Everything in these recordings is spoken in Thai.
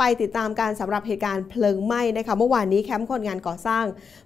ไปติดตามการสำหรับเหตุการณ์เพลิงไหม้นะคะเมื่อวานนี้แคมป์คนงานก่อสร้าง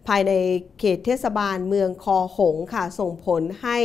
ภายในเขตเทศบาลเมืองคอหงค่ะ ส่งผลให้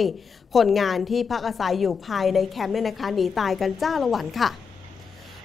คนงานที่พักอาศัยอยู่ภายในแคมป์เนี่ยนะคะหนีตายกันจ้าละวันค่ะ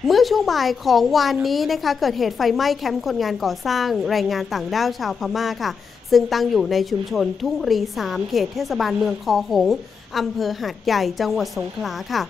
เมื่อช่วงบ่ายของวันนี้นะคะเกิดเหตุไฟไหม้แคมป์คนงานก่อสร้างแรงงานต่างด้าวชาวพม่าค่ะ ซึ่งตั้งอยู่ในชุมชนทุ่งรี3เขตเทศบาลเมืองคอหงอำเภอหาดใหญ่จังหวัดสงขลาค่ะ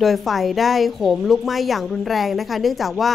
โดยไฟได้โหมลุกไหม้อย่างรุนแรงนะคะ เนื่องจากว่า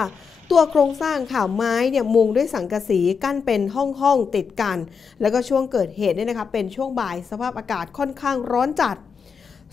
ตัวโครงสร้างข่าวไม้เนี่ยมุงด้วยสังกะสีกั้นเป็นห้องห้องๆติดกัน แล้วก็ช่วงเกิดเหตุเนี่ยนะคะเป็นช่วงบ่ายสภาพอากาศค่อนข้างร้อนจัด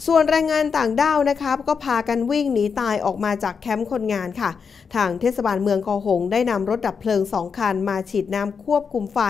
ส่วนแรงงานต่างด้าวนะครับก็พากันวิ่งหนีตายออกมาจากแคมป์คนงานค่ะ ทางเทศบาลเมืองกอหง ได้นำรถดับเพลิงสองคันมาฉีดน้ำควบคุมไฟ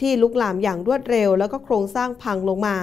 ที่ลุกลามอย่างรวดเร็ว แล้วก็โครงสร้างพังลงมา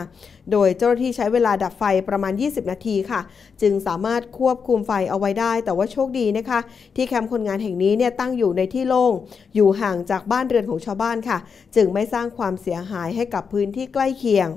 โดยเจ้าหน้าที่ใช้เวลาดับไฟประมาณ 20 นาทีค่ะ จึงสามารถควบคุมไฟเอาไว้ได้ แต่ว่าโชคดีนะคะ ที่แคมป์คนงานแห่งนี้เนี่ยตั้งอยู่ในที่โล่งอยู่ห่างจากบ้านเรือนของชาวบ้านค่ะ จึงไม่สร้างความเสียหายให้กับพื้นที่ใกล้เคียง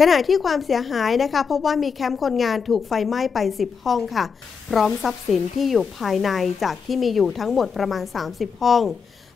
ขณะที่ความเสียหายนะคะพบว่ามีแคมป์คนงานถูกไฟไหม้ไป 10 ห้องค่ะ พร้อมทรัพย์สินที่อยู่ภายในจากที่มีอยู่ทั้งหมดประมาณ 30 ห้อง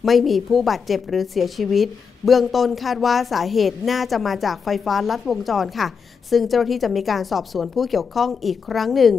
ไม่มีผู้บาดเจ็บหรือเสียชีวิต เบื้องต้นคาดว่าสาเหตุน่าจะมาจากไฟฟ้าลัดวงจรค่ะ ซึ่งเจ้าหน้าที่จะมีการสอบสวนผู้เกี่ยวข้องอีกครั้งหนึ่ง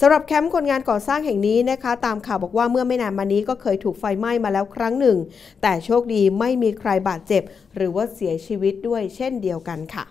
สำหรับแคมป์คนงานก่อสร้างแห่งนี้นะคะ ตามข่าวบอกว่าเมื่อไม่นานมานี้ก็เคยถูกไฟไหม้มาแล้วครั้งหนึ่ง แต่โชคดีไม่มีใครบาดเจ็บ หรือว่าเสียชีวิตด้วยเช่นเดียวกันค่ะ